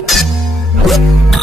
Night.